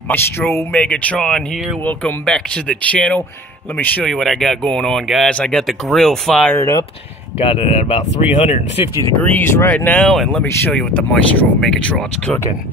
Maestro Megatron here. Welcome back to the channel. Let me show you what I got going on, guys. I got the grill fired up. Got it at about 350 degrees right now, and let me show you what the Maestro Megatron's cooking.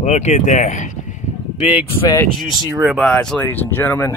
Look at that. Big, fat, juicy ribeyes, ladies and gentlemen.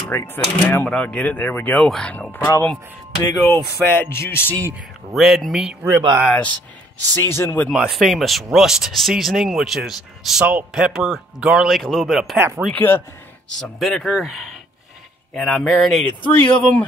Great fit down, but I'll get it. There we go. No problem. Big old, fat, juicy, red meat ribeyes seasoned with my famous rust seasoning, which is salt, pepper, garlic, a little bit of paprika, some vinegar, and I marinated three of them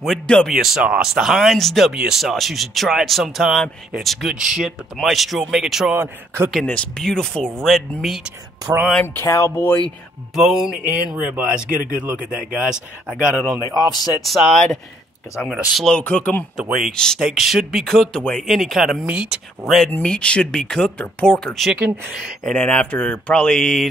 with W sauce, the Heinz W sauce. You should try it sometime. It's good shit, but the Maestro Megatron cooking this beautiful red meat prime cowboy bone in ribeyes. Get a good look at that, guys. I got it on the offset side because I'm going to slow cook them the way steak should be cooked, the way any kind of meat, red meat should be cooked, or pork or chicken. And then after probably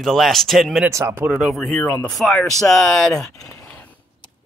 the last 10 minutes, I'll put it over here on the fireside.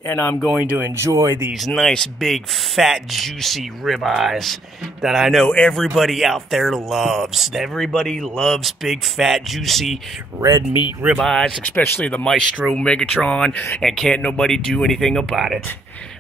And I'm going to enjoy these nice, big, fat, juicy ribeyes that I know everybody out there loves. Everybody loves big, fat, juicy, red meat ribeyes, especially the Maestro Megatron, and can't nobody do anything about it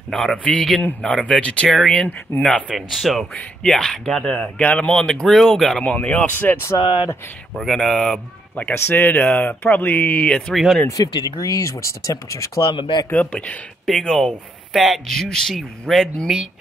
not a vegan, not a vegetarian, nothing. So yeah, got uh, got them on the grill, got them on the offset side. We're gonna, like I said, uh, probably at 350 degrees, which the temperature's climbing back up. But big old fat, juicy red meat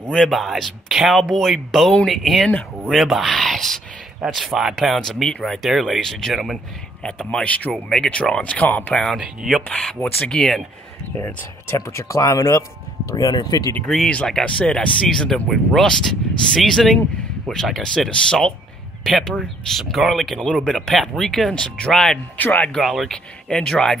ribeyes, cowboy bone-in ribeyes. That's five pounds of meat right there, ladies and gentlemen, at the Maestro Megatron's compound. Yup, once again, it's temperature climbing up. 350 degrees. Like I said, I seasoned them with rust seasoning, which, like I said, is salt, pepper, some garlic, and a little bit of paprika, and some dried dried garlic and dried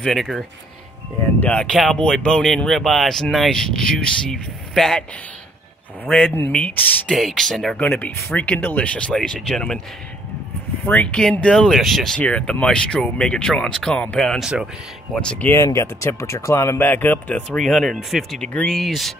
vinegar, and uh, cowboy bone-in ribeyes, nice juicy fat red meat steaks, and they're going to be freaking delicious, ladies and gentlemen freaking delicious here at the Maestro Megatron's compound. So, once again, got the temperature climbing back up to 350 degrees.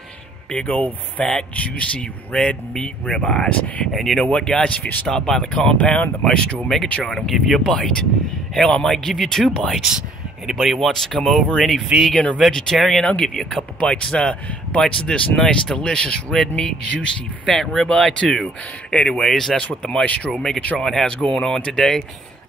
Big old fat, juicy red meat ribeyes. And you know what, guys? If you stop by the compound, the Maestro Megatron will give you a bite. Hell, I might give you two bites. Anybody wants to come over, any vegan or vegetarian, I'll give you a couple bites, uh, bites of this nice, delicious red meat, juicy, fat ribeye too. Anyways, that's what the Maestro Megatron has going on today.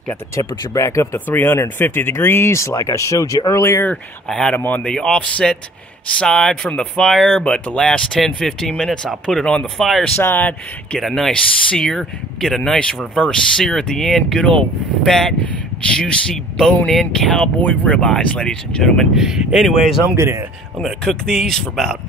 Got the temperature back up to 350 degrees. Like I showed you earlier, I had them on the offset side from the fire, but the last 10, 15 minutes, I'll put it on the fire side, get a nice sear, get a nice reverse sear at the end, good old fat, juicy bone-in cowboy ribeyes, ladies and gentlemen. Anyways, I'm gonna I'm gonna cook these for about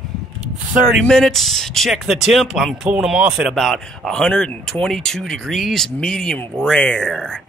30 minutes. Check the temp. I'm pulling them off at about 122 degrees, medium rare.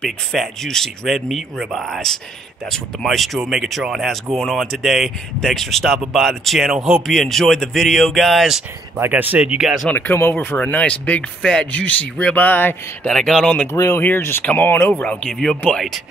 Big fat juicy red meat ribeyes. That's what the Maestro Megatron has going on today. Thanks for stopping by the channel. Hope you enjoyed the video, guys. Like I said, you guys want to come over for a nice big fat juicy ribeye that I got on the grill here, just come on over. I'll give you a bite.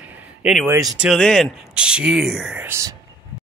Anyways, until then, cheers.